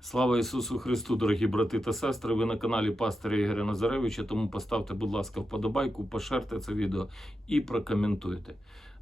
Слава Ісусу Христу, дорогі брати та сестри. Ви на каналі пастора Ігоря Назаревича. Тому поставте, будь ласка, вподобайку, пошерте це відео і прокоментуйте.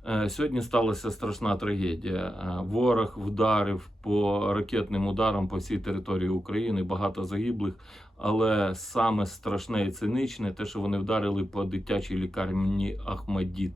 Е, Сьогодні сталася страшна трагедія. Е, Ворог вдарив по ракетним ударам по всій території України. Багато загиблих. Але саме страшне і циничне те, що вони вдарили по дитячій лікарні Ахмадіт.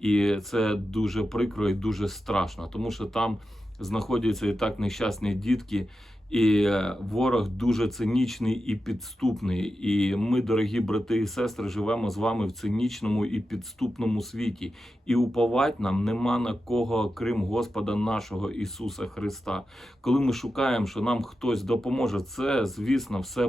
І це дуже прикро і дуже страшно, тому що там знаходяться і так нещасні дітки. І ворог дуже цинічний і підступний. І ми, дорогі брати і сестри, живемо з вами в цинічному і підступному світі. І уповать нам нема на кого, крім Господа нашого Ісуса Христа. Коли ми шукаємо, що нам хтось допоможе, це звісно все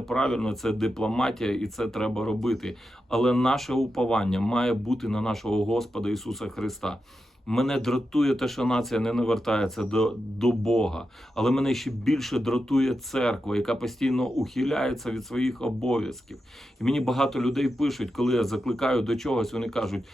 правильно, це дипломатія, і це треба робити. Але наше уповання має бути на нашого Господа Ісуса Христа. Мене дратує те, що нація не навертається до, до Бога, але мене ще більше дратує церква, яка постійно ухиляється від своїх обов'язків. І мені багато людей пишуть, коли я закликаю до чогось, вони кажуть: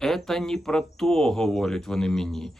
«Ета не про то, говорять вони мені.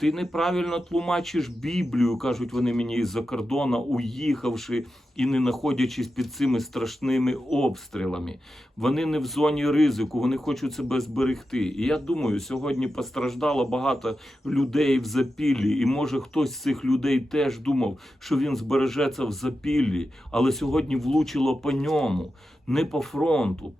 Ти неправильно тлумачиш Біблію, кажуть вони мені із-за кордону, уїхавши і не знаходячись під цими страшними обстрілами. Вони не в зоні ризику, вони хочуть себе зберегти. І я думаю, сьогодні постраждало багато людей в запіллі, і може хтось з цих людей теж думав, що він збережеться в запіллі, але сьогодні влучило по ньому, не по фронту.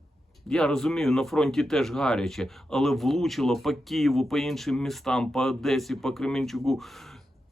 Я розумію, на фронті теж гаряче, але влучило по Києву, по іншим містам, по Одесі, по Кременчуку,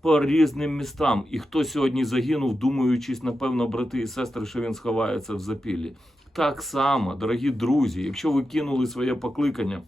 по різним містам. І хто сьогодні загинув, думаючись, напевно, брати і сестри, що він сховається в запіллі. Так само, дорогі друзі, якщо ви кинули своє покликання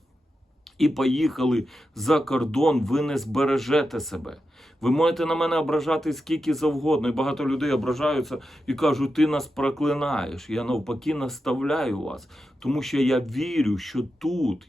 і поїхали за кордон, ви не збережете себе. Ви можете на мене ображати скільки завгодно, і багато людей ображаються і кажуть, ти нас проклинаєш. Я навпаки наставляю вас, тому що я вірю, що тут,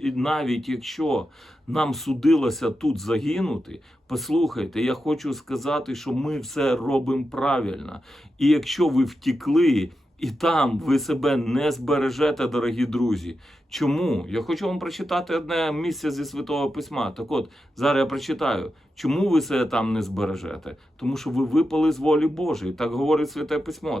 навіть якщо нам судилося тут загинути, послухайте, я хочу сказати, що ми все робимо правильно. І якщо ви втікли, і там ви себе не збережете, дорогі друзі. Чому? Я хочу вам прочитати одне місце зі Святого Письма. Так от, зараз я прочитаю, чому ви себе там не збережете? Тому що ви випали з волі Божої. Так говорить Святе Письмо.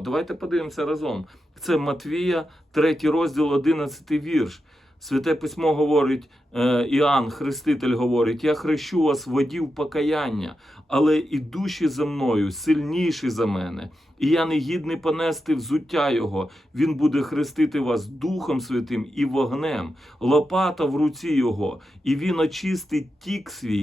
Давайте подивимося разом. Це Матвія, 3 розділ, 11 вірш. Святе письмо говорить, е, Іоанн, Хреститель говорить: Я хрещу вас в воді в покаяння, але і душі за мною сильніші за мене, і я не гідний понести взуття його. Він буде хрестити вас Духом Святим і вогнем, лопата в руці його, і він очистить тік свій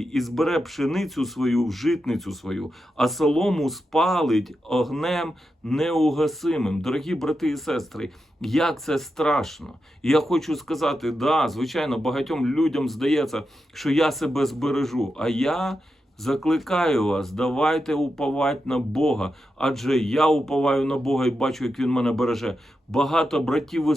і збере пшеницю свою в житницю свою, а солому спалить огнем неугасимим. Дорогі брати і сестри, як це страшно. Я хочу сказати, да, звичайно, багатьом людям здається, що я себе збережу. А я закликаю вас, давайте уповати на Бога. Адже я уповаю на Бога і бачу, як він мене береже. Багато братів і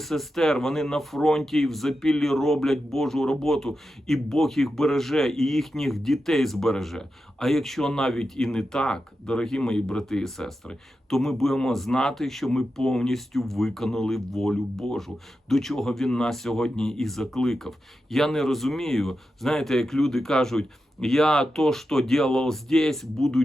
сестер, вони на фронті і в запіллі роблять Божу роботу, і Бог їх береже, і їхніх дітей збереже. А якщо навіть і не так, дорогі мої брати і сестри, то ми будемо знати, що ми повністю виконали волю Божу, до чого він нас сьогодні і закликав. Я не розумію, знаєте, як люди кажуть. Я то, що делал здесь, буду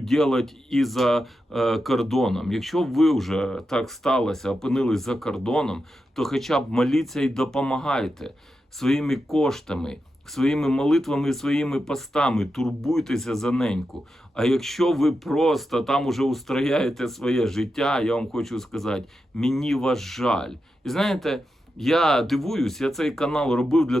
делать і за е, кордоном. Якщо ви вже так сталося, опинились за кордоном, то хоча б моліться і допомагайте своїми коштами, своїми молитвами, своїми постами, турбуйтеся за неньку. А якщо ви просто там уже устрояєте своє життя, я вам хочу сказати, мені вас жаль. І знаєте, я дивуюсь, я цей канал робив для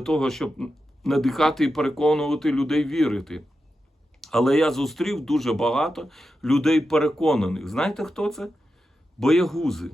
того, щоб надихати і переконувати людей вірити. Але я зустрів дуже багато людей переконаних. Знаєте, хто це? Боягузи.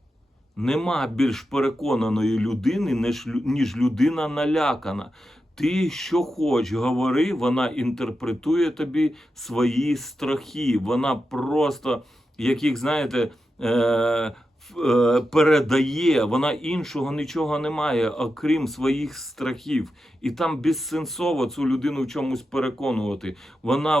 Нема більш переконаної людини, ніж людина налякана. Ти що хоч говори, вона інтерпретує тобі свої страхи. Вона просто, яких, знаєте, е, е, передає, вона іншого нічого не має, окрім своїх страхів. І там безсенсово цю людину в чомусь переконувати. Вона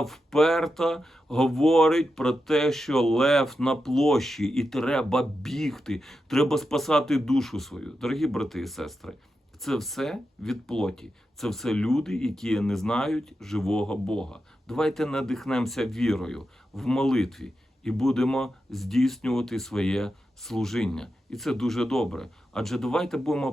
вперто говорить про те, що лев на площі, і треба бігти, треба спасати душу свою. Дорогі брати і сестри, це все від плоті. Це все люди, які не знають живого Бога. Давайте надихнемося вірою в молитві і будемо здійснювати своє служіння. І це дуже добре. Адже давайте будемо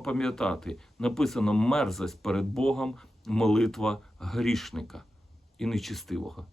пам'ятати, написано мерзость перед Богом, молитва грішника і нечистивого.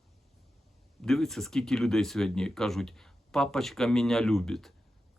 Дивіться, скільки людей сьогодні кажуть, папочка мене любить.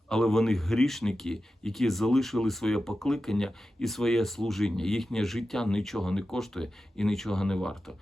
Але вони грішники, які залишили своє покликання і своє служіння. Їхнє життя нічого не коштує і нічого не варто.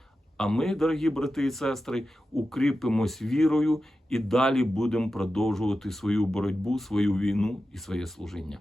А ми, дорогі брати і сестри, укріпимось вірою і далі будемо продовжувати свою боротьбу, свою війну і своє служіння.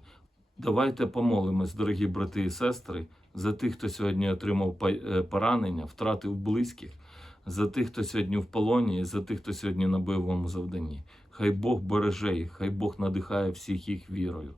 Давайте помолимось, дорогі брати і сестри, за тих, хто сьогодні отримав е, поранення, втратив близьких, за тих, хто сьогодні в полоні, за тих, хто сьогодні на бойовому завданні. Хай Бог береже їх, хай Бог надихає всіх їх вірою.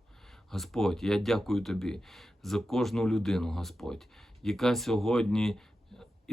Господь, я дякую тобі за кожну людину, Господь, яка сьогодні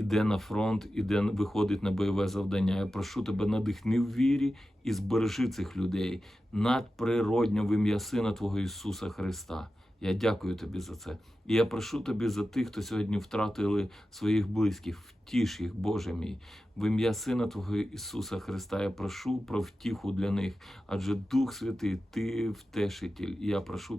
іде на фронт, іде виходить на бойове завдання. Я прошу тебе, надихни в вірі і збережи цих людей надприродньо в ім'я Сина Твого Ісуса Христа. Я дякую тобі за це. І я прошу тобі за тих, хто сьогодні втратили своїх близьких, втіш їх, Боже мій. В ім'я Сина Твого Ісуса Христа я прошу про втіху для них, адже Дух Святий, Ти втешитель, і я прошу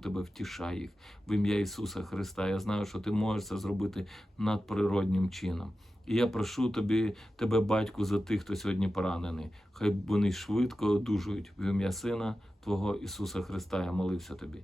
тебе, втішай їх в ім'я Ісуса Христа. Я знаю, що ти можеш це зробити надприроднім чином. І я прошу тобі, тебе, батьку, за тих, хто сьогодні поранений. Хай вони швидко одужують в ім'я Сина Твого Ісуса Христа. Я молився тобі.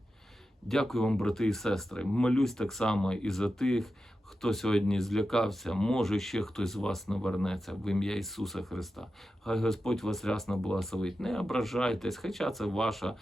Дякую вам, брати і сестри. Молюсь так само і за тих, хто сьогодні злякався. Може, ще хтось з вас навернеться в ім'я Ісуса Христа. Хай Господь вас рясно благословить. Не ображайтесь, хоча це ваша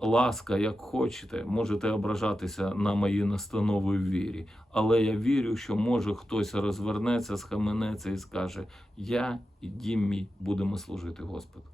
ласка, як хочете. Можете ображатися на мої настанови в вірі. Але я вірю, що може хтось розвернеться, схаменеться і скаже: Я і дім мій будемо служити Господу.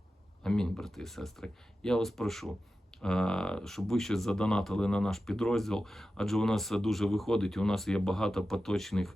Амінь, брати і сестри. Я вас прошу, е, щоб ви щось задонатили на наш підрозділ, адже у нас дуже виходить. У нас є багато поточних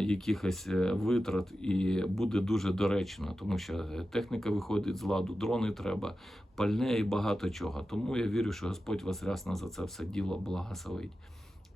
якихось е, витрат, і буде дуже доречно, тому що е, техніка виходить з ладу, дрони треба, пальне і багато чого. Тому я вірю, що Господь вас рясно за це все діло благословить.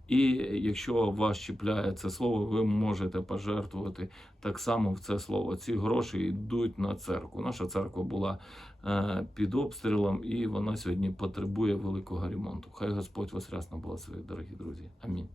І якщо вас чіпляє це слово, ви можете пожертвувати так само в це слово. Ці гроші йдуть на церкву. Наша церква була е, під обстрілом, і вона сьогодні потребує великого ремонту. Хай Господь вас рясно благословить, дорогі друзі. Амінь.